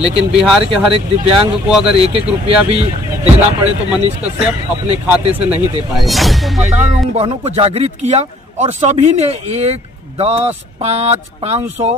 लेकिन बिहार के हर एक दिव्यांग को अगर एक एक रुपया भी देना पड़े तो मनीष कश्यप अपने खाते से नहीं दे पाएगा को माताओं बहनों को जागृत किया और सभी ने एक दस पाँच पाँच सौ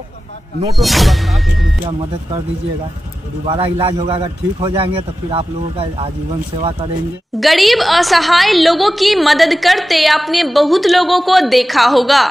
नोटों की रुपया मदद कर दीजिएगा। दोबारा इलाज होगा अगर ठीक हो जाएँगे तो फिर आप लोगों का आजीवन सेवा करेंगे। गरीब असहाय लोगों की मदद करते आपने बहुत लोगों को देखा होगा।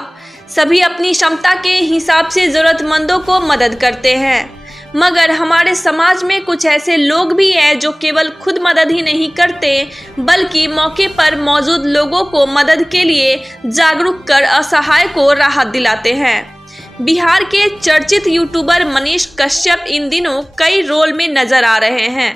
सभी अपनी क्षमता के हिसाब से जरूरतमंदों को मदद करते हैं। मगर हमारे समाज में कुछ ऐसे लोग भी हैं जो केवल खुद मदद ही नहीं करते, बल्कि मौके पर मौजूद लोगों को मदद के लिए जागरूक कर असहाय को राहत दिलाते हैं। बिहार के चर्चित यूट्यूबर मनीष कश्यप इन दिनों कई रोल में नज़र आ रहे हैं।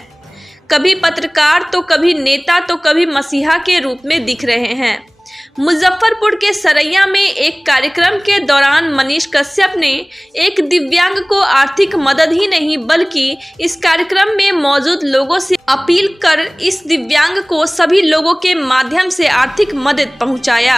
कभी पत्रकार तो कभी नेता तो कभी मसीहा के रूप में दिख रहे हैं। मुजफ्फरपुर के सरैया में एक कार्यक्रम के दौरान मनीष कश्यप ने एक दिव्यांग को आर्थिक मदद ही नहीं, बल्कि इस कार्यक्रम में मौजूद लोगों से अपील कर इस दिव्यांग को सभी लोगों के माध्यम से आर्थिक मदद पहुँचाया।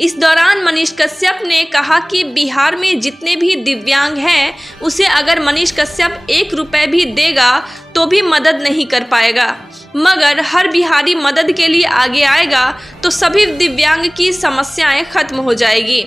इस दौरान मनीष कश्यप ने कहा कि बिहार में जितने भी दिव्यांग हैं, उसे अगर मनीष कश्यप एक रुपए भी देगा तो भी मदद नहीं कर पाएगा। मगर हर बिहारी मदद के लिए आगे आएगा तो सभी दिव्यांग की समस्याएँ खत्म हो जाएगी।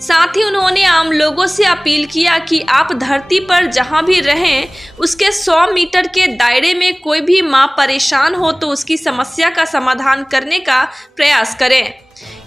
साथ ही उन्होंने आम लोगों से अपील किया कि आप धरती पर जहाँ भी रहें, उसके 100 मीटर के दायरे में कोई भी माँ परेशान हो तो उसकी समस्या का समाधान करने का प्रयास करें।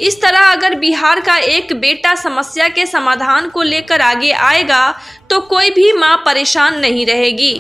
इस तरह अगर बिहार का एक बेटा समस्या के समाधान को लेकर आगे आएगा तो कोई भी माँ परेशान नहीं रहेगी।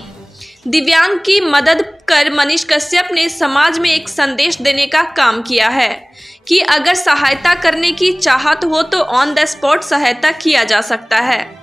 दिव्यांग की मदद कर मनीष कश्यप ने समाज में एक संदेश देने का काम किया है कि अगर सहायता करने की चाहत हो तो ऑन द स्पॉट सहायता किया जा सकता है।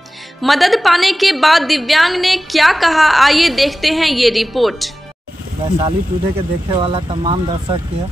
मदद पाने के बाद दिव्यांग ने क्या कहा आइए देखते हैं ये रिपोर्ट। वैशाली टुडे के देखे वाला तमाम दर्शक के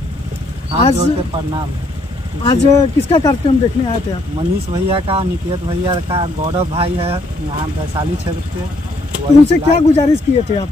आज- के प्रणाम। आज किसका कार्यक्रम देखने आए थे आप? मनीष भैया का निकेत भैया का गौरव भाई है यहाँ वैशाली क्षेत्र के। उनसे क्या गुजारिश किए थे आप?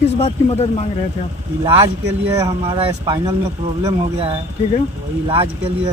किस बात की मदद मांग रहे थे आप? इलाज के लिए हमारा स्पाइनल में प्रॉब्लम हो गया है। ठीक है। वो इलाज के लिए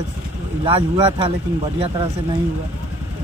इलाज हुआ था लेकिन बढ़िया तरह से नहीं हुआ।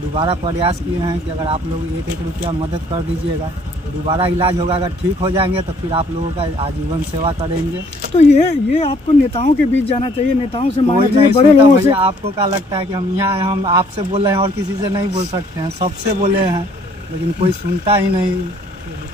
दोबारा प्रयास किए हैं कि अगर आप लोग एक एक रुपया मदद कर दीजिएगा। तो दोबारा इलाज होगा अगर ठीक हो जाएँगे तो फिर आप लोगों का आजीवन सेवा करेंगे। तो ये ये आपको नेताओं के बीच जाना चाहिए नेताओं से मांगना चाहिए बड़े लोगों से। आपको क्या लगता है कि हम यहाँ आए, हम आपसे बोल रहे हैं और किसी से नहीं बोल सकते हैं? सबसे बोले हैं लेकिन कोई सुनता ही नहीं।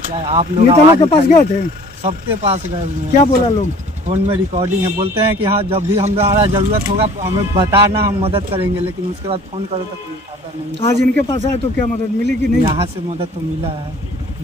क्या आप लोग नेता के पास गए थे? सबके पास गए हुए हैं। क्या बोला लोग? फ़ोन में रिकॉर्डिंग है। बोलते हैं कि हाँ जब भी हमारा ज़रूरत होगा हमें बताना हम मदद करेंगे लेकिन उसके बाद फ़ोन करो तो कोई नहीं। तो आज इनके पास आए तो क्या मदद मिली कि नहीं? यहाँ से मदद तो मिला है।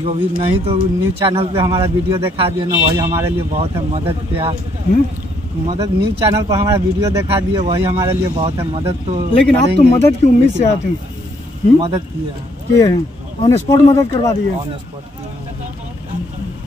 जो भी नहीं तो न्यूज़ चैनल पे हमारा वीडियो दिखा दिए ना वही हमारे लिए बहुत है मदद किया। हम्म? मदद न्यूज़ चैनल पर हमारा वीडियो दिखा दिए वही हमारे लिए बहुत है। मदद तो लेकिन आप तो मदद की उम्मीद से आते थे हाँ, हम्म? मदद किया है। किए हैं। ऑन स्पॉट मदद करवा स्पॉट किया है।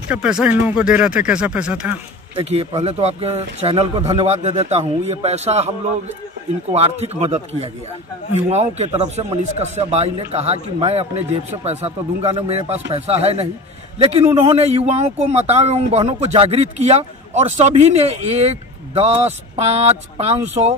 क्या पैसा इन लोगों को दे रहे थे? कैसा पैसा था? देखिए पहले तो आपके चैनल को धन्यवाद दे देता हूँ। ये पैसा हम लोग इनको आर्थिक मदद किया गया। युवाओं के तरफ़ से मनीष कश्यप भाई ने कहा कि मैं अपने जेब से पैसा तो दूँगा ना मेरे पास पैसा है नहीं। लेकिन उन्होंने युवाओं को माताओं एवं बहनों को जागृत किया और सभी ने एक दस पाँच पाँच सौ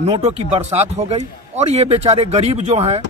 नोटों की बरसात हो गई। और ये बेचारे गरीब जो हैं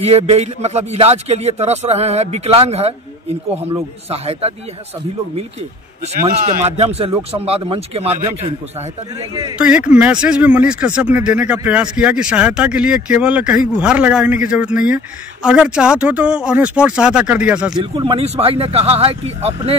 ये बे मतलब इलाज के लिए तरस रहे हैं विकलांग है इनको हम लोग सहायता दिए हैं सभी लोग मिलके इस मंच के माध्यम से लोक संवाद मंच के माध्यम से इनको सहायता दिया गया तो एक मैसेज भी मनीष कश्यप ने देने का प्रयास किया कि सहायता के लिए केवल कहीं गुहार लगाने की ज़रूरत नहीं है। अगर चाहत हो तो ऑन स्पॉट सहायता कर दिया सर। बिल्कुल मनीष भाई ने कहा है कि अपने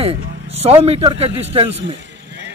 100 मीटर के डिस्टेंस में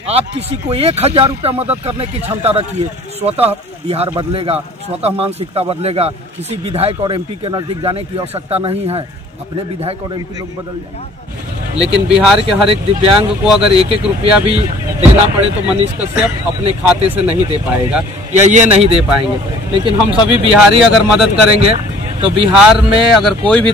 आप किसी को एक हज़ार रुपया मदद करने की क्षमता रखिए। स्वतः बिहार बदलेगा, स्वतः मानसिकता बदलेगा। किसी विधायक और एमपी के नज़दीक जाने की आवश्यकता नहीं है। अपने विधायक और एमपी लोग बदल जाएँगे। लेकिन बिहार के हर एक दिव्यांग को अगर एक एक रुपया भी देना पड़े तो मनीष कश्यप अपने खाते से नहीं दे पाएगा या ये नहीं दे पाएँगे। लेकिन हम सभी बिहारी अगर मदद करेंगे तो बिहार में अगर कोई भी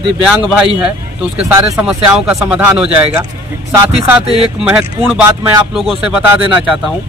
दिव्यांग भाई है तो उसके सारे समस्याओं का समाधान हो जाएगा। साथ ही साथ एक महत्वपूर्ण बात मैं आप लोगों से बता देना चाहता हूँ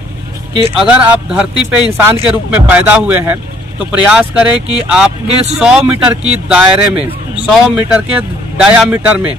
कि अगर आप धरती पे इंसान के रूप में पैदा हुए हैं तो प्रयास करें कि आपके 100 मीटर की दायरे में 100 मीटर के डायामीटर में,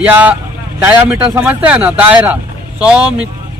या डायामीटर समझते हैं ना, दायरा 100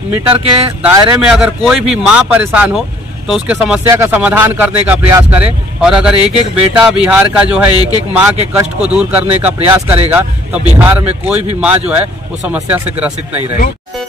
मीटर के दायरे में अगर कोई भी माँ परेशान हो तो उसके समस्या का समाधान करने का प्रयास करें और अगर एक एक बेटा बिहार का जो है, एक एक माँ के कष्ट को दूर करने का प्रयास करेगा तो बिहार में कोई भी माँ जो है, वो समस्या से ग्रसित नहीं रहेगी।